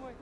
мой.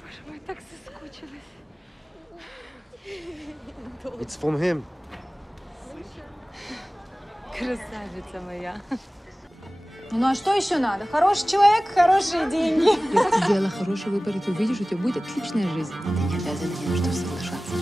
Боже мой, так соскучилась. It's from him. Красавица моя. Ну а что еще надо? Хороший человек, хорошие деньги. Если ты сделала хороший выбор, и ты увидишь, у тебя будет отличная жизнь. Ты не обязана ни на что соглашаться.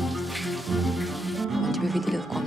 Он тебя видел в комнате.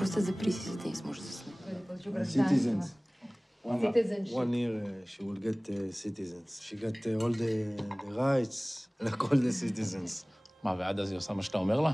Просто запрись, если ты не сможешь заснуть. Citizens. One year uh, she will get uh, citizens. She got uh, all the, the rights, like all the citizens. מה, ועד אז היא עושה מה שאתה אומר לה?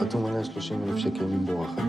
חתום עליה 30 אלף שקל אם בורחת.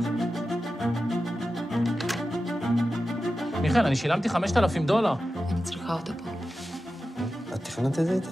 מיכאל, אני שילמתי 5,000 דולר. אני צריכה אותה פה. את תכננת את זה איתה?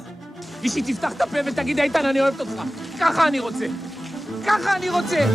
ושהיא תפתח את הפה ותגיד, איתן, אני אוהבת אותך. ככה אני רוצה. ככה אני רוצה.